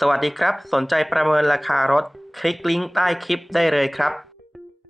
สวัสดีครับ สนใจประเมินราคารถ คลิกลิงก์ใต้คลิปได้เลยครับ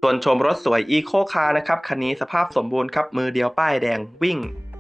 ส่วนชมรถสวย Eco Car นะครับคันนี้สภาพสมบูรณ์ครับมือเดียวป้ายแดงวิ่ง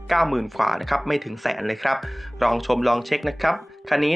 90,000กว่านะครับไม่ถึงแสนเลยครับลองชมลองเช็คนะครับคันนี้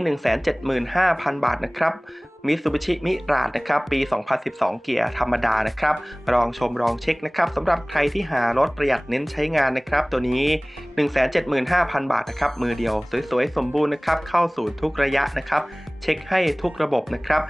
175,000 บาทนะครับ มิสูบิชิมิราดนะครับปี 2012 เกียร์ธรรมดานะครับลองชมลองเช็คนะครับสำหรับใครที่หารถประหยัดเน้นใช้งานนะครับ ตัวนี้ 175,000 บาทนะครับมือเดียวสวยๆ สมบูรณ์นะครับเข้าสู่ทุกระยะนะครับ เช็คให้ทุกระบบนะครับ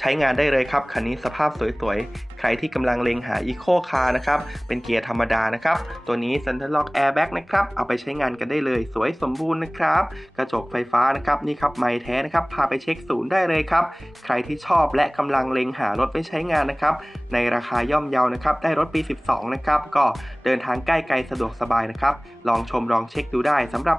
ใช้งานได้เลยครับ คันนี้สภาพสวยๆ ใครที่กำลังเล็งหา Eco Car นะครับ เป็นเกียร์ธรรมดานะครับ ตัวนี้ Center Lock Airbag นะครับ เอาไปใช้งานกันได้เลย สวยสมบูรณ์นะครับ กระจกไฟฟ้านะครับ นี่ครับไม้แท้นะครับ พาไปเช็คศูนย์ได้เลยครับ ใครที่ชอบและกำลังเล็งหารถไว้ใช้งานนะครับ ในราคาย่อมเยานะครับ ได้รถปี 12 นะครับ ก็เดินทางใกล้ไกลสะดวกสบายนะครับ ลองชมลองเช็คดูได้สำหรับ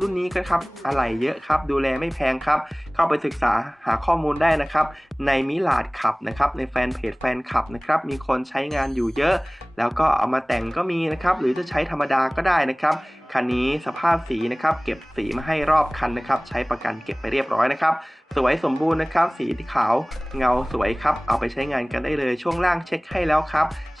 รุ่นนี้ก็ครับอะไหล่เยอะครับ ดูแลไม่แพงครับ เข้าไปศึกษาหาข้อมูลได้นะครับ ในมิลานดขับนะครับในแฟนเพจแฟนคลับนะครับมีคนใช้งานอยู่เยอะ แล้วก็เอามาแต่งก็มีนะครับหรือจะใช้ธรรมดาก็ได้นะครับ คันนี้สภาพสีนะครับเก็บสีมาให้รอบคันนะครับ ใช้ประกันเก็บไปเรียบร้อยนะครับ สวยสมบูรณ์นะครับ สีขาวเงาสวยครับ เอาไปใช้งานกันได้เลยช่วงล่างเช็คให้แล้วครับ ใ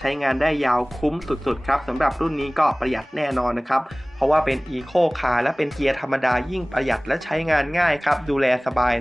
ช้งานได้ยาวคุ้มสุดๆครับสำหรับรุ่นนี้ก็ประหยัดแน่นอนนะครับ เพราะว่าเป็น Eco Car และเป็นเกียร์ธรรมดายิ่งประหยัดและใช้งานง่ายครับดูแลสบาย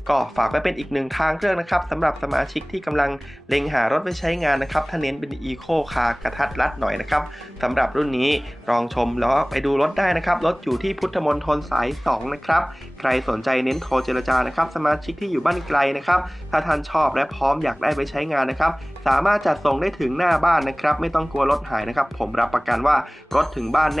ก็ฝากไว้เป็นอีกหนึ่งทางเลือกนะครับสำหรับสมาชิกที่กำลังเล็งหารถไว้ใช้งานนะครับถ้าเน้นเป็น Eco Car กระทัดรัดหน่อยนะครับสำหรับรุ่นนี้ลองชมแล้วไปดูรถได้นะครับรถอยู่ที่พุทธมณฑลสาย 2 นะครับ ใครสนใจเน้นโทรเจรจานะครับ สมาชิกที่อยู่บ้านไกลนะครับ ถ้าท่านชอบและพร้อมอยากได้ไปใช้งานนะครับ สามารถจัดส่งได้ถึงหน้าบ้านนะครับ ไม่ต้องกลัวรถหายนะครับ ผมรับประกันว่ารถถึงบ้านแ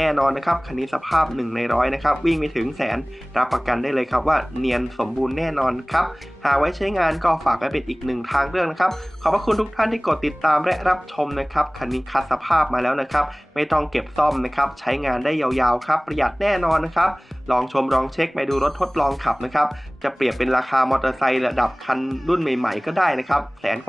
น่นอนนะครับ คันนี้สภาพ 1 ในร้อยนะครับ วิ่งไม่ถึงแสน รับประกันได้เลยครับว่าเนียนสมบูรณ์แน่นอนครับ หาไว้ใช้งานก็ฝากไว้เป็นอีกหนึ่งทางเลือกนะครับ ขอบพระคุณทุกท่านที่กดติดตามและรับชมนะครับ คันนี้คัดสภาพมาแล้วนะครับ ไม่ต้องเก็บซ่อมนะครับ ใช้งานได้ยาวครับประหยัดแน่นอนนะครับ ลองชมลองเช็คไปดูรถทดลองขับนะครับ จะเปรียบเป็นราคามอเตอร์ไซค์ระดับคันรุ่นใหม่ ๆ ก็ได้นะครับแสนก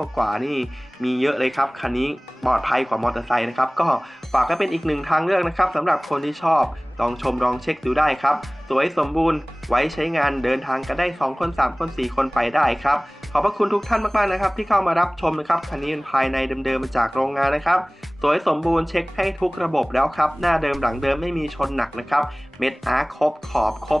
ว่าๆนี่มีเยอะเลยครับคันนี้ปลอดภัยกว่ามอเตอร์ไซค์นะครับก็ฝากก็เป็นอีกหนึ่งทางเลือกนะครับสำหรับคนที่ชอบ ลองชมลองเช็คดูได้ครับ สวยสมบูรณ์ไว้ใช้งานเดินทางกันได้ 2 คน 3 คน 4 คนไปได้ครับ ขอบพระคุณทุกท่านมากๆนะครับ ที่เข้ามารับชมนะครับคันนี้เป็นภายในเดิมๆมาจากโรงงานนะครับ สวยสมบูรณ์เช็คให้ทุกระบบแล้วครับ หน้าเดิมหลังเดิมไม่มีชนหนักนะครับ เม็ดอาร์ครบขอบครบ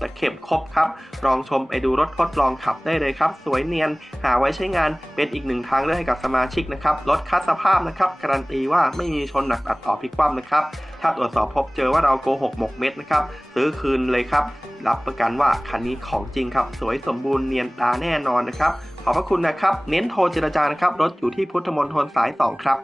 ตะเข็บครบครับลองชมไปดูรถทดลองขับได้เลยครับ สวยเนียนหาไว้ใช้งานเป็นอีกหนึ่งทางเลือกให้กับสมาชิกนะครับรถคัดสภาพนะครับการันตีว่าไม่มีชนหนักอัดออพลิกคว่ำนะครับถ้าตรวจสอบพบเจอว่าเราโกหกหมกเม็ดนะครับ ซื้อคืนเลยครับ รับประกันว่าคันนี้ของจริงครับ สวยสมบูรณ์เนียนตาแน่นอนนะครับ ขอบพระคุณนะครับ เน้นโทรเจรจานะครับ รถอยู่ที่พุทธมณฑลสาย 2 ครับ